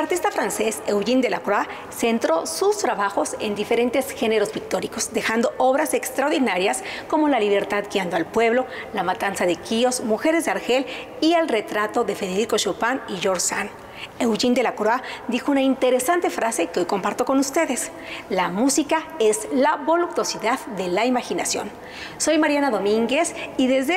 artista francés Eugène Delacroix centró sus trabajos en diferentes géneros pictóricos, dejando obras extraordinarias como La libertad guiando al pueblo, La matanza de Quíos, Mujeres de Argel y el retrato de Federico Chopin y George Sand. Eugene Delacroix dijo una interesante frase que hoy comparto con ustedes. La música es la voluptuosidad de la imaginación. Soy Mariana Domínguez y desde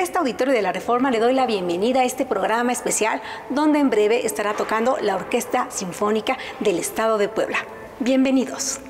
este auditorio de la Reforma le doy la bienvenida a este programa especial donde en breve estará tocando la Orquesta Sinfónica del Estado de Puebla. Bienvenidos.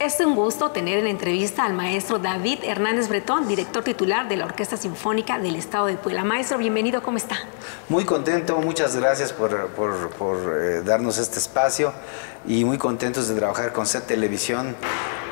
Es un gusto tener en entrevista al maestro David Hernández Bretón, director titular de la Orquesta Sinfónica del Estado de Puebla. Maestro, bienvenido, ¿cómo está? Muy contento, muchas gracias por, eh, darnos este espacio y muy contentos de trabajar con SET Televisión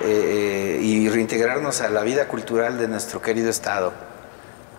eh, eh, y reintegrarnos a la vida cultural de nuestro querido Estado.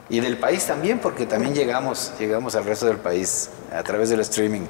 Y del país también, porque también llegamos, llegamos al resto del país a través del streaming.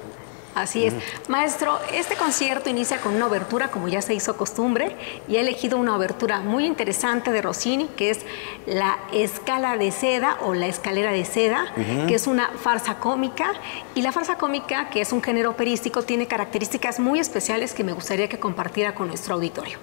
Así es. Maestro, este concierto inicia con una obertura, como ya se hizo costumbre, y ha elegido una obertura muy interesante de Rossini, que es la escala de seda o la escalera de seda, que es una farsa cómica. Y la farsa cómica, que es un género operístico, tiene características muy especiales que me gustaría que compartiera con nuestro auditorio.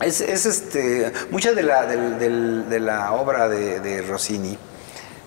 Es, este, mucha de la, de la obra de Rossini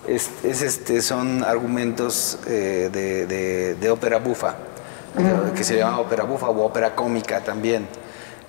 es, este, son argumentos eh, de, ópera bufa, que se llama ópera bufa o ópera cómica también.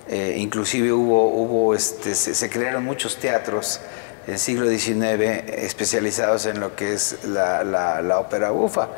Eh, inclusive hubo, hubo este, se, crearon muchos teatros en el siglo XIX especializados en lo que es la, ópera bufa.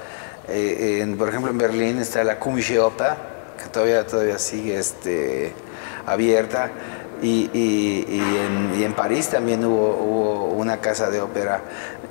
Eh, por ejemplo, en Berlín está la Komische Oper, que todavía, todavía sigue este, abierta. Y, en, París también hubo, una casa de ópera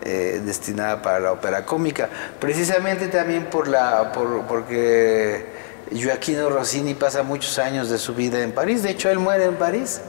eh, destinada para la ópera cómica, precisamente también por la, por, porque Joaquino Rossini pasa muchos años de su vida en París, de hecho él muere en París,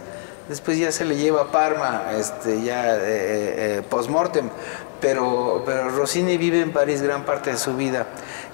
después ya se le lleva a Parma, este, ya eh, eh, post-mortem, pero, pero Rossini vive en París gran parte de su vida.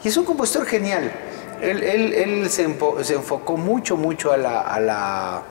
Y es un compositor genial. Él, él, se, enfocó mucho, mucho a la a la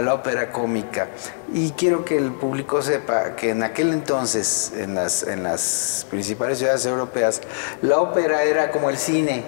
ópera cómica. Y quiero que el público sepa que en aquel entonces, en las, en las principales ciudades europeas, la ópera era como el cine.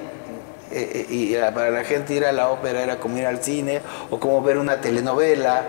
Eh, eh, y para la gente ir a la ópera era como ir al cine o como ver una telenovela.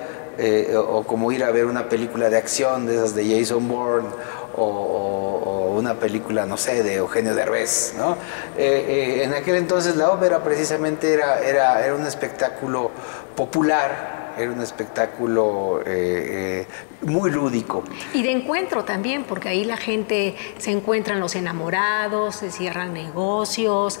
Eh, o, como ir a ver una película de acción de esas de Jason Bourne o, una película, no sé, de Eugenio Derbez, ¿no? en aquel entonces la ópera precisamente era, era, era un espectáculo popular era un espectáculo eh, eh, muy lúdico. Y de encuentro también, porque ahí la gente se encuentran los enamorados, se cierran negocios,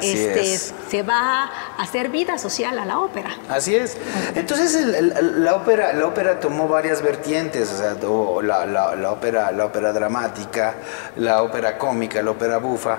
este, se va a hacer vida social a la ópera. Así es. Entonces la, ópera, la ópera tomó varias vertientes, o sea, la, ópera, la ópera dramática, la ópera cómica, la ópera bufa.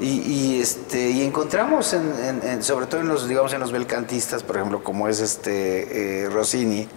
Y, este, y encontramos, en, sobre todo en los, digamos, en los belcantistas, por ejemplo, como es este eh, Rossini,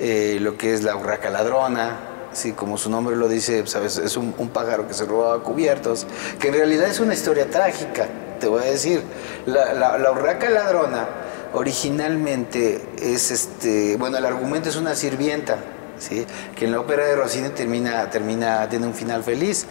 eh, lo que es la urraca ladrona, sí, como su nombre lo dice, sabes, es un, pájaro que se robaba cubiertos, que en realidad es una historia trágica, te voy a decir. La, la, urraca ladrona originalmente es, este, bueno, el argumento es una sirvienta, ¿sí? que en la ópera de Rossini termina, termina, tiene un final feliz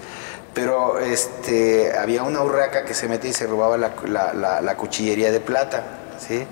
pero este, había una urraca que se metía y se robaba la, cuchillería de plata, ¿sí?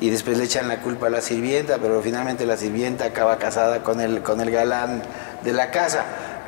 Y después le echan la culpa a la sirvienta, pero finalmente la sirvienta acaba casada con el, con el galán de la casa.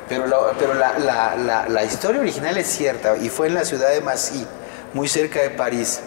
Pero, pero la, historia original es cierta y fue en la ciudad de Massy, muy cerca de París.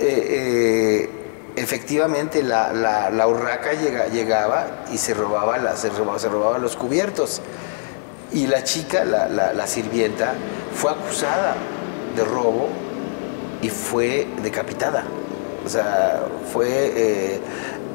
Eh, eh, efectivamente la, urraca llegaba y se robaba, se robaba, se los cubiertos. Y la chica, la, sirvienta, fue acusada de robo y fue decapitada. O sea, fue, eh,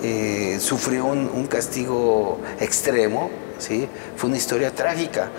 eh, sufrió un, castigo extremo, ¿sí? Fue una historia trágica.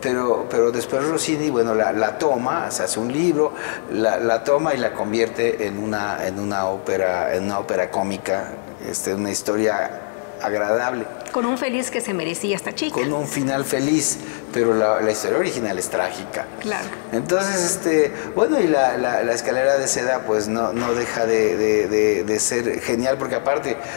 Pero, pero después Rossini, bueno, la, toma, se hace un libro, la, toma y la convierte en una, en una ópera, en una ópera cómica, este, una historia agradable. Con un feliz que se merecía esta chica. Con un final feliz, pero la, historia original es trágica. Claro. Entonces, este, bueno, y la, escalera de seda pues no, no deja de, ser genial, porque aparte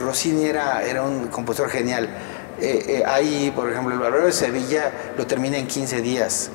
Rossini era, era un compositor genial. Eh, eh, ahí, por ejemplo, el Barbero de Sevilla lo termina en 15 días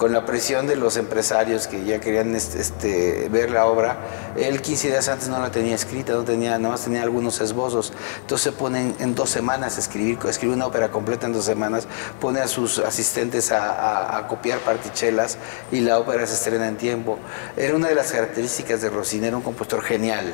con la presión de los empresarios que ya querían este, ver la obra, él 15 días antes no la tenía escrita, no tenía, nada más tenía algunos esbozos. Entonces se pone en, dos semanas a escribir, escribe una ópera completa en dos semanas, pone a sus asistentes a, copiar partichelas y la ópera se estrena en tiempo. Era una de las características de Rossini, era un compositor genial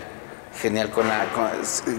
genial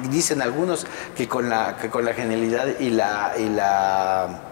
dicen algunos que con la que con la genialidad y la y la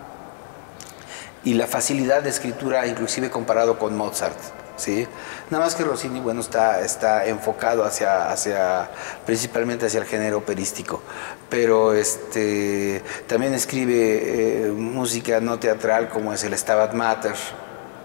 y la facilidad de escritura inclusive comparado con Mozart. ¿sí? Nada más que Rossini, bueno, está, está enfocado hacia, hacia, principalmente hacia el género operístico, pero este, también escribe eh, música no teatral como es el Stabat Mater,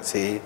¿sí?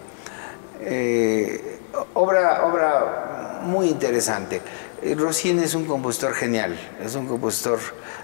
Eh, obra, obra muy interesante. Eh, Rossini es un compositor genial, es un compositor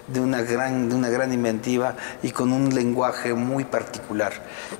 de una gran, de una gran inventiva y con un lenguaje muy particular.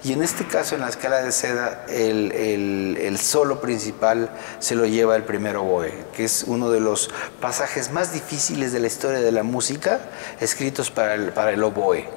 Y en este caso, en la escala de seda, el, solo principal se lo lleva el primer oboe, que es uno de los pasajes más difíciles de la historia de la música escritos para el, para el oboe.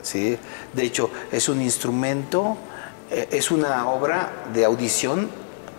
¿sí? De hecho, es un instrumento, eh, es una obra de audición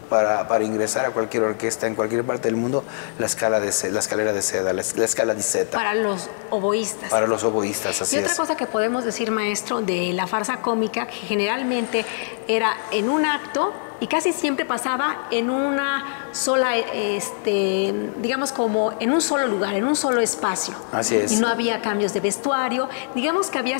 para, para, ingresar a cualquier orquesta en cualquier parte del mundo la escala de la escalera de seda, la, escala de zeta. Para los oboístas. Para los oboístas, así Y otra cosa que podemos decir, maestro, de la farsa cómica, que generalmente era en un acto y casi siempre pasaba en una sola, este, digamos como en un solo lugar, en un solo espacio. Así es. Y no había cambios de vestuario. Digamos que había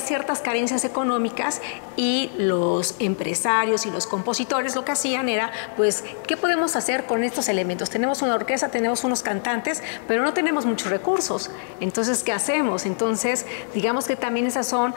ciertas carencias económicas y los empresarios y los compositores lo que hacían era, pues, ¿qué podemos hacer con estos elementos? Tenemos una orquesta, tenemos unos cantantes, pero no tenemos muchos recursos. Entonces, ¿qué hacemos? Entonces, digamos que también esas son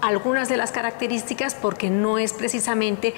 algunas de las características porque no es precisamente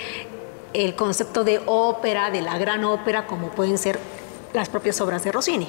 el concepto de ópera, de la gran ópera, como pueden ser las propias obras de Rossini.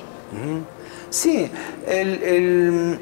Sí, el,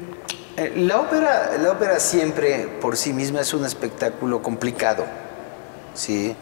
la, ópera, la ópera siempre por sí misma es un espectáculo complicado, ¿sí?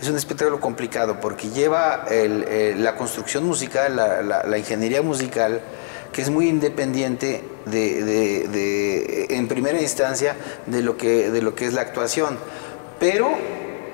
Es un espectáculo complicado porque lleva la construcción musical, la, ingeniería musical, que es muy independiente de, en primera instancia de lo, que, de lo que es la actuación. Pero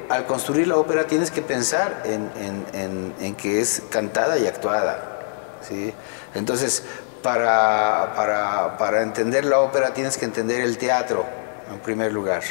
al construir la ópera tienes que pensar en, que es cantada y actuada. ¿sí? Entonces, para, para, entender la ópera tienes que entender el teatro, en primer lugar.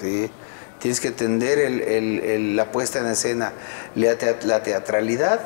¿sí? Tienes que entender la puesta en escena, la, teatralidad,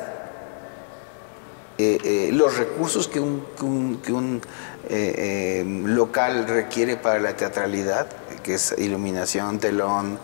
eh, eh, los recursos que un, eh, local requiere para la teatralidad, que es iluminación, telón,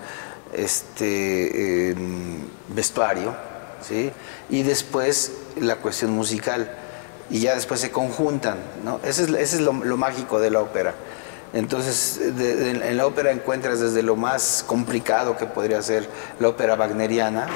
este, vestuario, ¿sí? y después la cuestión musical, y ya después se conjuntan. ¿no? Ese es, ese es lo, mágico de la ópera. Entonces, en, la ópera encuentras desde lo más complicado que podría ser la ópera wagneriana,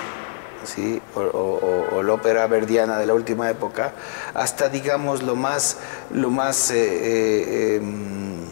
¿sí? o, la ópera verdiana de la última época, hasta, digamos, lo más, lo más eh, eh, em,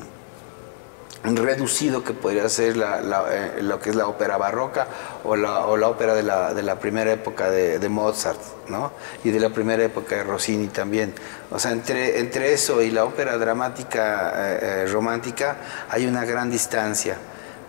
reducido que podría ser eh, lo que es la ópera barroca o la, ópera de la, primera época de, Mozart, ¿no? Y de la primera época de Rossini también. O sea, entre, entre eso y la ópera dramática eh, eh, romántica hay una gran distancia.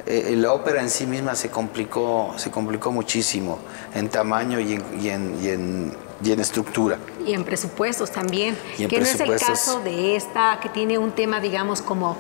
la ópera en sí misma se complicó, se complicó muchísimo en tamaño y en, y en estructura. Y en presupuestos también. que no es el caso de esta, que tiene un tema, digamos, como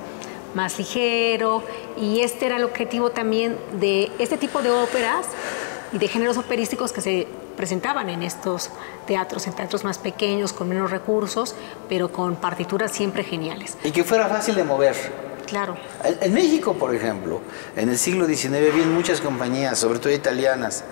más ligero y este era el objetivo también de este tipo de óperas y de géneros operísticos que se presentaban en estos teatros, en teatros más pequeños, con menos recursos, pero con partituras siempre geniales. Y que fuera fácil de mover. Claro. En México, por ejemplo, en el siglo XIX vienen muchas compañías, sobre todo italianas,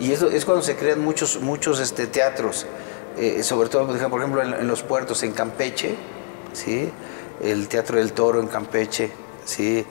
y eso es cuando se crean muchos, muchos este, teatros, eh, sobre todo, por ejemplo, en, en los puertos, en Campeche, ¿sí? El Teatro del Toro en Campeche, ¿sí?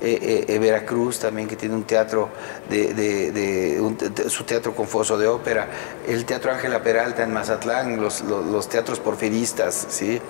Eh, eh, eh, Veracruz también que tiene un teatro de, su teatro con foso de ópera, el Teatro Ángela Peralta en Mazatlán, los, teatros porfiristas, ¿sí?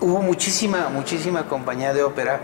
hubo muchísima, muchísima compañía de ópera.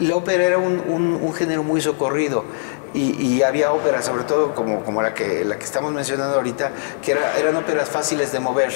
La ópera era un, género muy socorrido y, había óperas, sobre todo como, como la, que, la que estamos mencionando ahorita, que eran óperas fáciles de mover.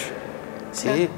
¿sí?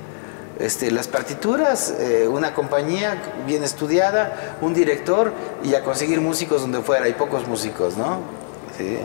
Este, las partituras, eh, una compañía bien estudiada, un director y a conseguir músicos donde fuera, hay pocos músicos, ¿no? Eh,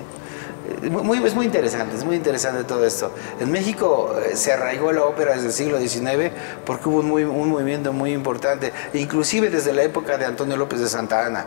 muy, es muy interesante, es muy interesante todo esto. En México eh, se arraigó la ópera desde el siglo XIX porque hubo un, muy, un movimiento muy importante, inclusive desde la época de Antonio López de Santa Ana,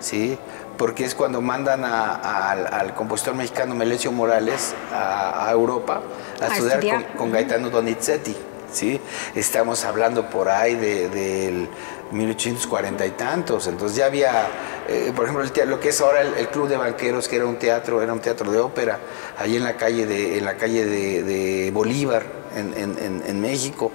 ¿sí? porque es cuando mandan al, compositor mexicano Melesio Morales a, Europa a, estudiar, Con, Gaetano Donizetti. ¿Sí? Estamos hablando por ahí del de, 1840 y tantos, entonces ya había, eh, por ejemplo, el lo que es ahora el, Club de Banqueros, que era un teatro, era un teatro de ópera, ahí en la calle de, en la calle de, Bolívar, en, México,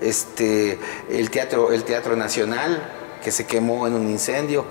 este, el, teatro, el Teatro Nacional, que se quemó en un incendio.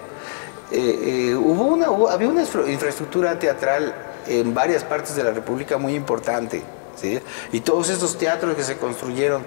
Eh, eh, hubo una, había una infraestructura teatral en varias partes de la República muy importante. Y todos estos teatros que se construyeron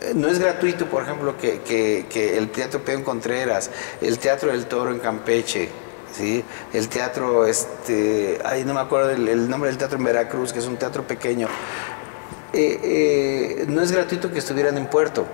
eh, no es gratuito, por ejemplo, que, el Teatro Peón Contreras, el Teatro del Toro en Campeche, ¿sí? el teatro, este, ahí no me acuerdo el, nombre del teatro en Veracruz, que es un teatro pequeño, eh, eh, no es gratuito que estuvieran en Puerto,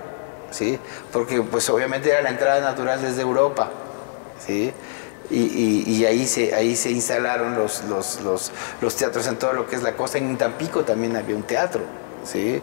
¿sí? porque pues obviamente era la entrada natural desde Europa. ¿sí? Y, ahí, se, ahí se instalaron los, los, los, teatros en todo lo que es la costa. En Tampico también había un teatro. ¿sí?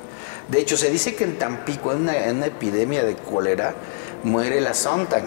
De hecho, se dice que en Tampico, en una, epidemia de cólera, muere la Sontag,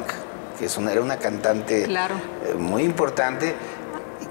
que es una, era una cantante eh, muy importante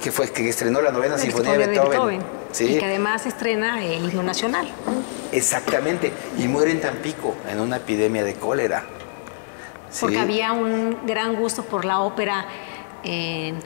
que fue que estrenó la novena sinfonía de Beethoven. Y que además estrena el himno nacional. Exactamente, y muere en Tampico en una epidemia de cólera. Porque había un gran gusto por la ópera en,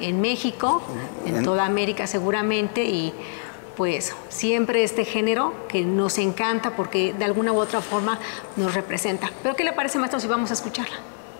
en México, en toda América seguramente, y pues siempre este género que nos encanta porque de alguna u otra forma nos representa. Pero ¿qué le parece, maestro, si vamos a escucharla?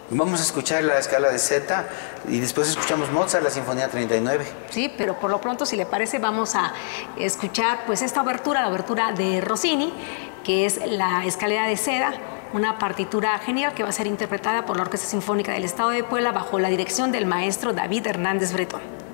Vamos a escuchar la escala de Z y después escuchamos Mozart, la Sinfonía 39. Sí, pero por lo pronto, si le parece, vamos a escuchar pues esta abertura, la abertura de Rossini, que es la escalera de seda, una partitura genial que va a ser interpretada por la Orquesta Sinfónica del Estado de Puebla bajo la dirección del maestro David Hernández Bretón.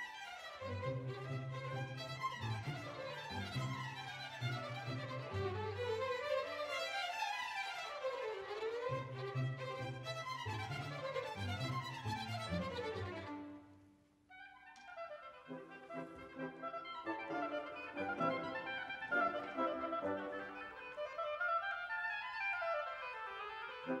Thank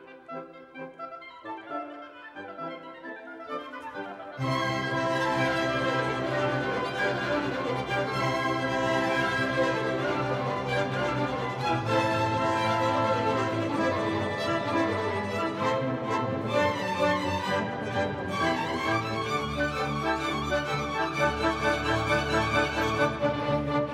you.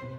Thank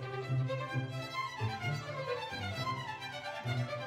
you.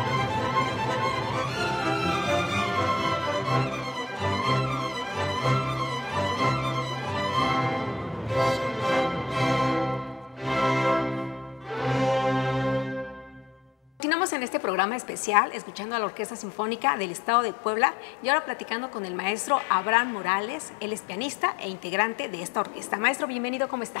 En este programa especial escuchando a la Orquesta Sinfónica del Estado de Puebla y ahora platicando con el maestro Abraham Morales, él es pianista e integrante de esta orquesta. Maestro, bienvenido, ¿cómo está?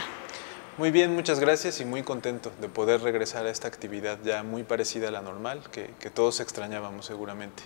Muy bien, muchas gracias y muy contento de poder regresar a esta actividad ya muy parecida a la normal, que, que todos extrañábamos seguramente.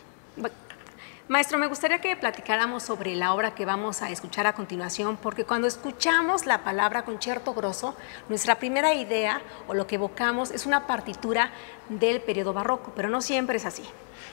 Maestro, me gustaría que platicáramos sobre la obra que vamos a escuchar a continuación, porque cuando escuchamos la palabra concierto grosso, nuestra primera idea o lo que evocamos es una partitura del periodo barroco, pero no siempre es así.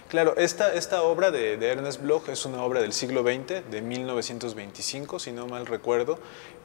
Claro, esta, esta obra de, de Ernest Bloch es una obra del siglo XX, de 1925, si no mal recuerdo,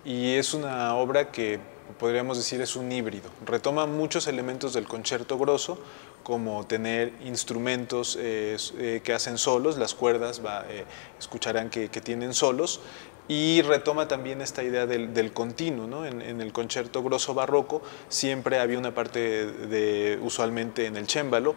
y es una obra que podríamos decir es un híbrido. Retoma muchos elementos del concierto grosso, como tener instrumentos eh, eh, que hacen solos, las cuerdas eh, escucharán que, tienen solos, y retoma también esta idea del, continuo. En, el concierto grosso barroco siempre había una parte de, usualmente en el chémbalo,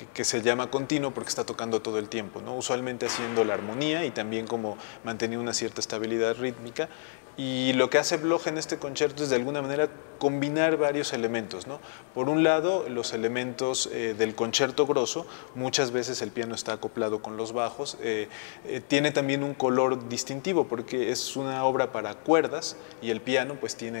que, se llama continuo porque está tocando todo el tiempo, ¿no? usualmente haciendo la armonía y también como manteniendo una cierta estabilidad rítmica. Y lo que hace Bloch en este concierto es de alguna manera combinar varios elementos. ¿no? Por un lado, los elementos eh, del concierto grosso, muchas veces el piano está acoplado con los bajos, eh, eh, tiene también un color distintivo porque es una obra para cuerdas y el piano pues tiene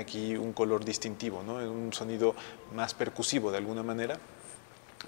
aquí un color distintivo, ¿no? un sonido más percusivo de alguna manera.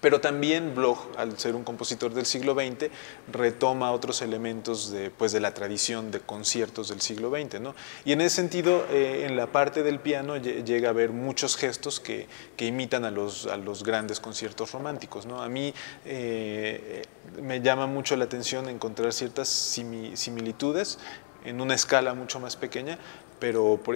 Pero también Bloch, al ser un compositor del siglo XX, retoma otros elementos de, pues, de la tradición de conciertos del siglo XX. ¿no? Y en ese sentido, eh, en la parte del piano llega a haber muchos gestos que, imitan a los, a los, grandes conciertos románticos. ¿no? A mí eh, me llama mucho la atención encontrar ciertas similitudes en una escala mucho más pequeña, pero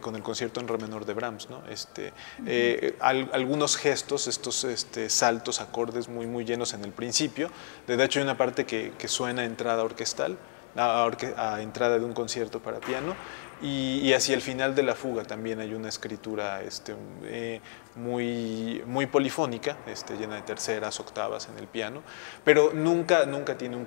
con el concierto en re menor de Brahms, ¿no? Este, eh, algunos gestos, estos este, saltos, acordes muy, muy llenos en el principio. De hecho, hay una parte que, suena a entrada orquestal, a, entrada de un concierto para piano, y, hacia el final de la fuga también hay una escritura este, eh, muy, muy polifónica, este, llena de terceras, octavas en el piano, pero nunca, nunca tiene un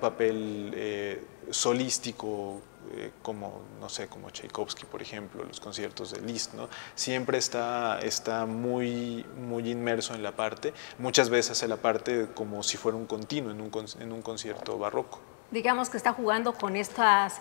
papel eh, solístico eh, como, no sé, como Tchaikovsky, por ejemplo, los conciertos de Liszt, ¿no? Siempre está, está muy, muy inmerso en la parte, muchas veces hace la parte como si fuera un continuo en un, en un concierto barroco. Digamos que está jugando con estas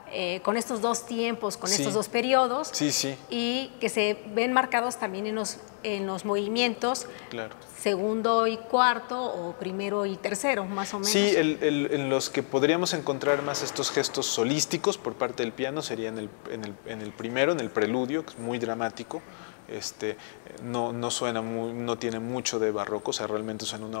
eh, con estos dos tiempos, con estos dos periodos, sí, sí. y que se ven marcados también en los, en los movimientos claro. segundo y cuarto o primero y tercero, más o menos. Sí, en los que podríamos encontrar más estos gestos solísticos por parte del piano sería en el, en el, en el primero, en el preludio, que es muy dramático, Este, no, no suena muy, no tiene mucho de barroco, o sea, realmente suena una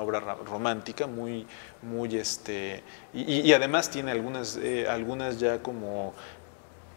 obra romántica, muy, muy este, y, además tiene algunas, eh, algunas ya como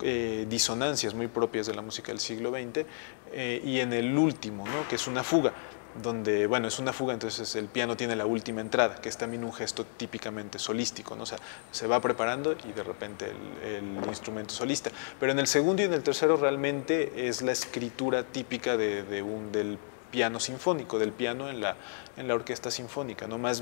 eh, disonancias muy propias de la música del siglo XX, eh, y en el último, ¿no? que es una fuga donde, bueno, es una fuga, entonces el piano tiene la última entrada, que es también un gesto típicamente solístico, ¿no? Sea, se va preparando y de repente el, instrumento solista. Pero en el segundo y en el tercero realmente es la escritura típica de, un, del piano sinfónico, del piano en la, en la orquesta sinfónica, ¿no? más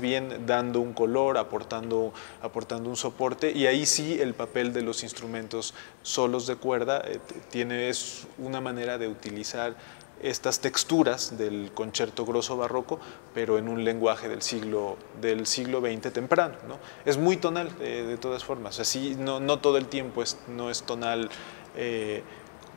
bien dando un color, aportando, aportando un soporte, y ahí sí el papel de los instrumentos solos de cuerda eh, tiene, es una manera de utilizar estas texturas del concierto grosso barroco, pero en un lenguaje del siglo, del siglo XX temprano. ¿no? Es muy tonal, eh, de todas formas. Así, no, no, todo el tiempo es, no es tonal eh,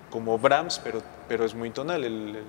como Brahms, pero, pero es muy tonal,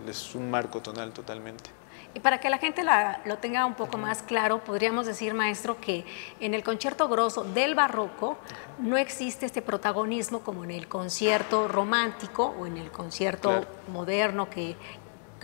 es un marco tonal totalmente. Y para que la gente lo tenga un poco más claro, podríamos decir, maestro, que en el concierto grosso del barroco no existe este protagonismo como en el concierto romántico o en el concierto moderno que,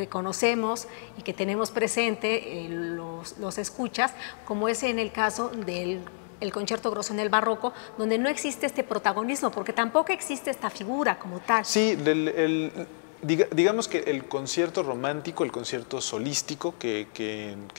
conocemos y que tenemos presente eh, los, los, escuchas, como es en el caso del el concierto grosso en el barroco, donde no existe este protagonismo, porque tampoco existe esta figura como tal. Sí, el digamos que el concierto romántico, el concierto solístico que,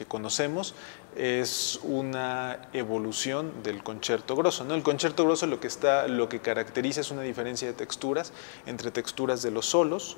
conocemos, es una evolución del concierto grosso. ¿no? El concierto grosso lo que, está, lo que caracteriza es una diferencia de texturas entre texturas de los solos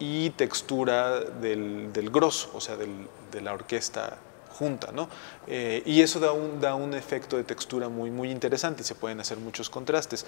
y textura del, grosso, o sea, de la orquesta junta, ¿no? Eh, y eso da un, da un efecto de textura muy, muy interesante y se pueden hacer muchos contrastes.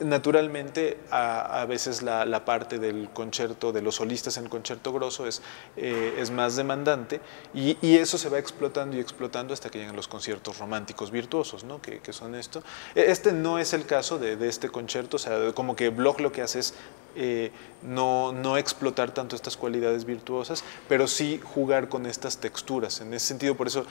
Naturalmente, a, veces la, parte del concierto, de los solistas en concierto grosso es, eh, es más demandante y, eso se va explotando y explotando hasta que llegan los conciertos románticos virtuosos, ¿no? que, son esto. E, este no es el caso de, de este concierto, o sea, como que Bloch lo que hace es eh, no, no, explotar tanto estas cualidades virtuosas, pero sí jugar con estas texturas. En ese sentido, por eso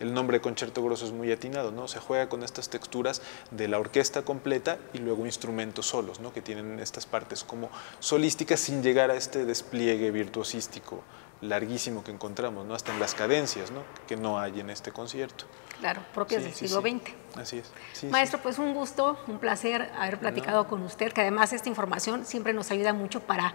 el nombre concierto grosso es muy atinado, ¿no? Se juega con estas texturas de la orquesta completa y luego instrumentos solos, ¿no? Que tienen estas partes como solísticas sin llegar a este despliegue virtuosístico larguísimo que encontramos, ¿no? Hasta en las cadencias, ¿no? Que no hay en este concierto. Claro, propias del siglo XX. Así es. Maestro, pues un gusto, un placer haber platicado con usted, que además esta información siempre nos ayuda mucho para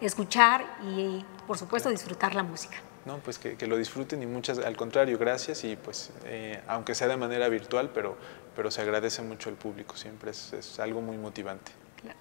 escuchar y, por supuesto, disfrutar la música. No, pues que, lo disfruten y muchas, al contrario, gracias y pues, eh, aunque sea de manera virtual, pero, pero se agradece mucho al público, siempre es algo muy motivante.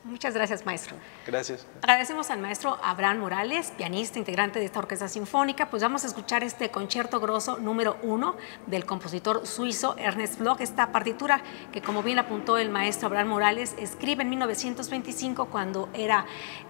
Muchas gracias, maestro. Gracias. Agradecemos al maestro Abraham Morales, pianista, integrante de esta orquesta sinfónica. Pues vamos a escuchar este concierto grosso número uno del compositor suizo Ernest Bloch. Esta partitura que, como bien apuntó el maestro Abraham Morales, escribe en 1925 cuando era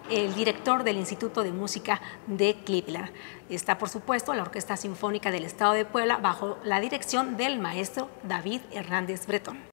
el director del Instituto de Música de Cleveland. Está, por supuesto, la Orquesta Sinfónica del Estado de Puebla bajo la dirección del maestro David Hernández Bretón.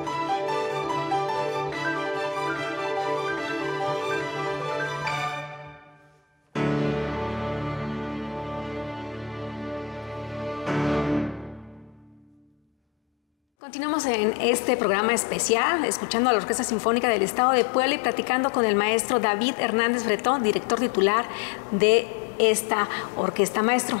Continuamos en este programa especial, escuchando a la Orquesta Sinfónica del Estado de Puebla y platicando con el maestro David Hernández Bretón, director titular de esta orquesta. Maestro,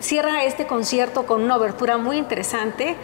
cierra este concierto con una obertura muy interesante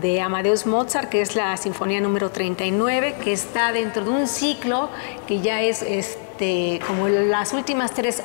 de Amadeus Mozart, que es la Sinfonía número 39, que está dentro de un ciclo que ya es este, como las últimas tres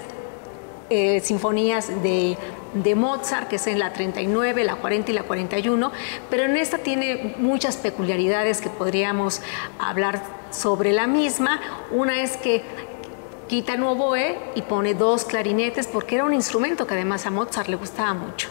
eh, sinfonías de de Mozart, que es en la 39, la 40 y la 41, pero en esta tiene muchas peculiaridades que podríamos hablar sobre la misma. Una es que quita un oboe y pone dos clarinetes porque era un instrumento que además a Mozart le gustaba mucho.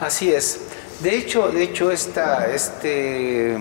Así es. De hecho, de hecho esta, este,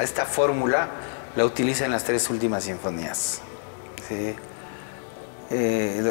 esta fórmula la utiliza en las tres últimas sinfonías. Eh,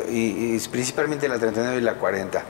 y, y, principalmente la 39 y la 40.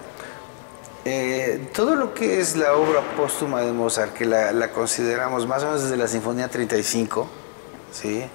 Eh, todo lo que es la obra póstuma de Mozart, que la, consideramos más o menos desde la Sinfonía 35, ¿sí?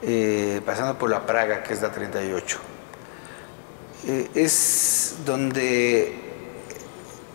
Eh, pasando por la Praga, que es la 38, eh, es donde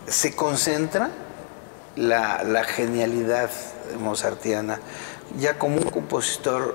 se concentra la, la genialidad mozartiana, ya como un compositor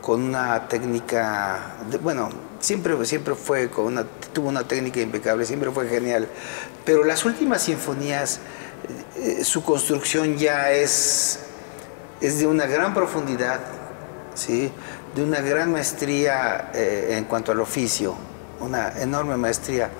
con una técnica, bueno, siempre, siempre fue con una, tuvo una técnica impecable, siempre fue genial, pero las últimas sinfonías, eh, su construcción ya es, de una gran profundidad, ¿sí? de una gran maestría eh, en cuanto al oficio, una enorme maestría.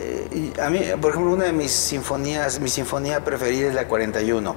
Eh, a mí, por ejemplo, una de mis sinfonías, mi sinfonía preferida es la 41,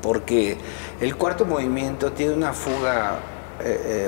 porque el cuarto movimiento tiene una fuga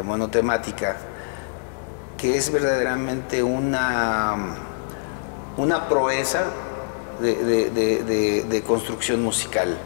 monotemática, que es verdaderamente una, una proeza de, construcción musical.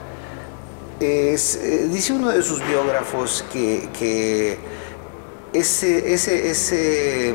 dice uno de sus biógrafos que, ese, ese, ese,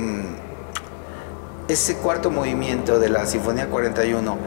ese cuarto movimiento de la Sinfonía 41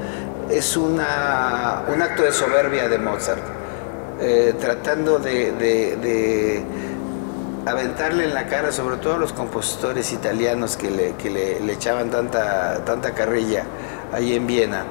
es un acto de soberbia de Mozart, eh, tratando de, aventarle en la cara, sobre todo a los compositores italianos que le, echaban tanta, tanta carrilla ahí en Viena.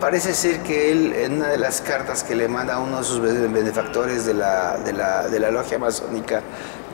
Parece ser que él, en una de las cartas que le manda a uno de sus benefactores de la, de la, logia masónica,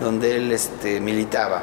donde él este, militaba,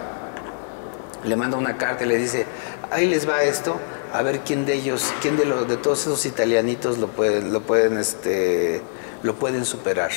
le manda una carta y le dice, ahí les va esto, a ver quién de ellos, quién de, los, de todos esos italianitos lo pueden, lo pueden, este, lo pueden superar.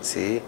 ¿sí?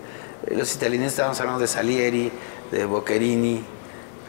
Los italianos estábamos hablando de Salieri, de Boccherini,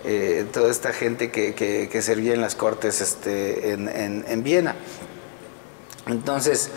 eh, toda esta gente que, servía en las cortes este, en, Viena. Entonces,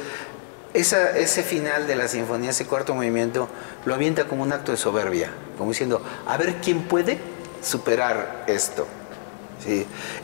ese final de la sinfonía, ese cuarto movimiento, lo avienta como un acto de soberbia, como diciendo, a ver quién puede superar esto.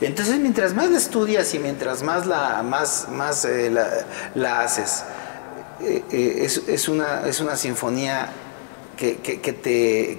Entonces, mientras más la estudias y mientras más la, más, más, eh, la, haces, eh, eh, es, una, es una sinfonía que, te,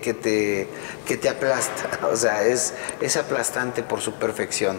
que, te, que te aplasta, o sea, es, es aplastante por su perfección.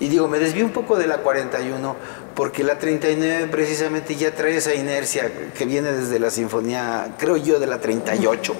Y digo, me desvío un poco de la 41 porque la 39 precisamente ya trae esa inercia que viene desde la sinfonía, creo yo, de la 38.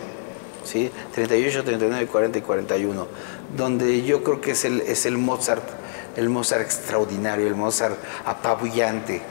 ¿sí? 38, 39, 40 y 41, donde yo creo que es el, es el Mozart, el Mozart extraordinario, el Mozart apabullante,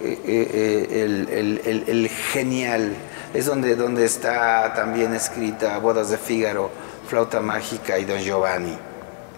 eh, eh, eh, el, genial. Es donde, donde está también escrita Bodas de Fígaro, Flauta Mágica y Don Giovanni.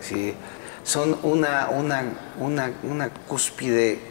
¿sí? Son una, una, una, una cúspide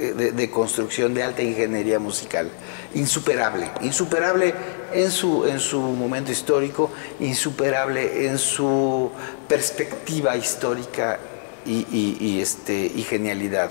de, construcción de alta ingeniería musical. Insuperable, insuperable en su, en su momento histórico, insuperable en su perspectiva histórica y, este, y genialidad.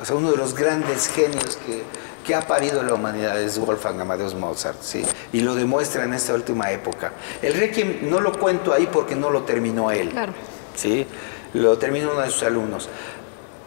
O sea, uno de los grandes genios que, que ha parido la humanidad es Wolfgang Amadeus Mozart, ¿sí? y lo demuestra en esta última época. El Requiem no lo cuento ahí porque no lo terminó él, claro. ¿sí? lo terminó uno de sus alumnos.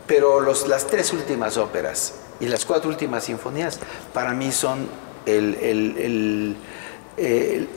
Pero los, las tres últimas óperas y las cuatro últimas sinfonías para mí son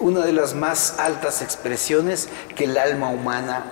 una de las más altas expresiones que el alma humana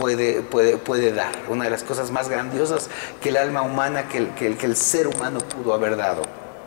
puede, puede, puede dar, una de las cosas más grandiosas que el alma humana, que el, que el, ser humano pudo haber dado.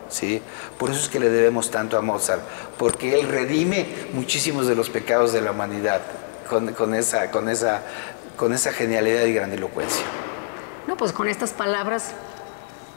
¿sí? Por eso es que le debemos tanto a Mozart, porque él redime muchísimos de los pecados de la humanidad con, con esa, con, esa, con esa genialidad y grandilocuencia. No, pues con estas palabras,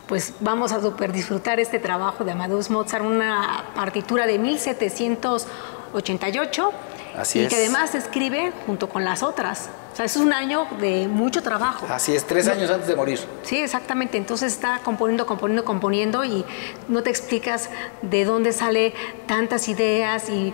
pues vamos a super disfrutar este trabajo de Amadeus Mozart, una partitura de 1788. Así y que además se escribe junto con las otras. O sea, es un año de mucho trabajo. Así es, tres años antes de morir. Sí, exactamente. Entonces está componiendo, componiendo, componiendo y no te explicas de dónde sale tantas ideas y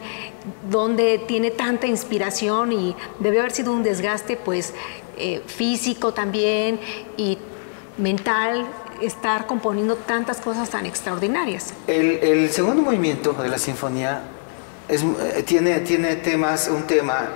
dónde tiene tanta inspiración y debe haber sido un desgaste, pues, eh, físico también y mental estar componiendo tantas cosas tan extraordinarias. El, segundo movimiento de la sinfonía es, eh, tiene, tiene temas, un tema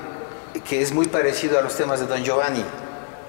que es muy parecido a los temas de Don Giovanni,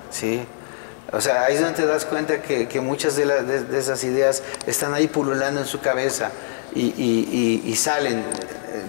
¿sí? O sea, ahí es donde te das cuenta que, muchas de, de, esas ideas están ahí pululando en su cabeza y, salen eh,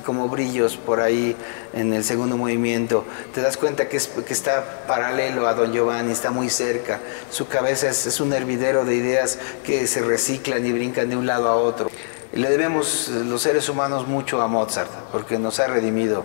como brillos por ahí en el segundo movimiento. Te das cuenta que, está paralelo a Don Giovanni, está muy cerca. Su cabeza es, un hervidero de ideas que se reciclan y brincan de un lado a otro. Le debemos eh, los seres humanos mucho a Mozart, porque nos ha redimido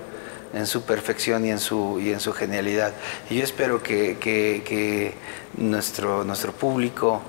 en su perfección y en su, y en su genialidad. Y yo espero que, nuestro, nuestro público,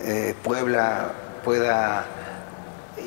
eh, Puebla, pueda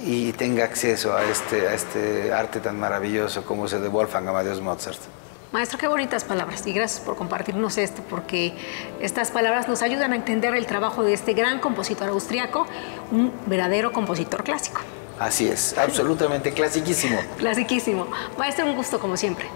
y tenga acceso a este, a este arte tan maravilloso como es el de Wolfgang Amadeus Mozart. Maestro, qué bonitas palabras y gracias por compartirnos esto, porque estas palabras nos ayudan a entender el trabajo de este gran compositor austriaco, un verdadero compositor clásico. Así es, absolutamente clasiquísimo. clasiquísimo. Maestro, un gusto como siempre.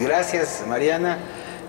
Gracias, Mariana.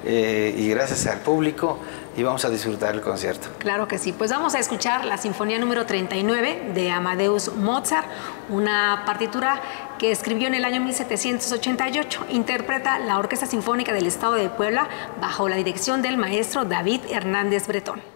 eh, y gracias al público y vamos a disfrutar el concierto. Claro que sí, pues vamos a escuchar la Sinfonía número 39 de Amadeus Mozart, una partitura que escribió en el año 1788. Interpreta la Orquesta Sinfónica del Estado de Puebla bajo la dirección del maestro David Hernández Bretón.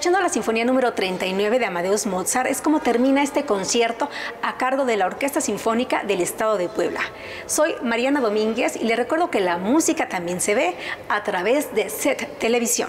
Escuchando la Sinfonía número 39 de Amadeus Mozart es como termina este concierto a cargo de la Orquesta Sinfónica del Estado de Puebla. Soy Mariana Domínguez y le recuerdo que la música también se ve a través de SET Televisión.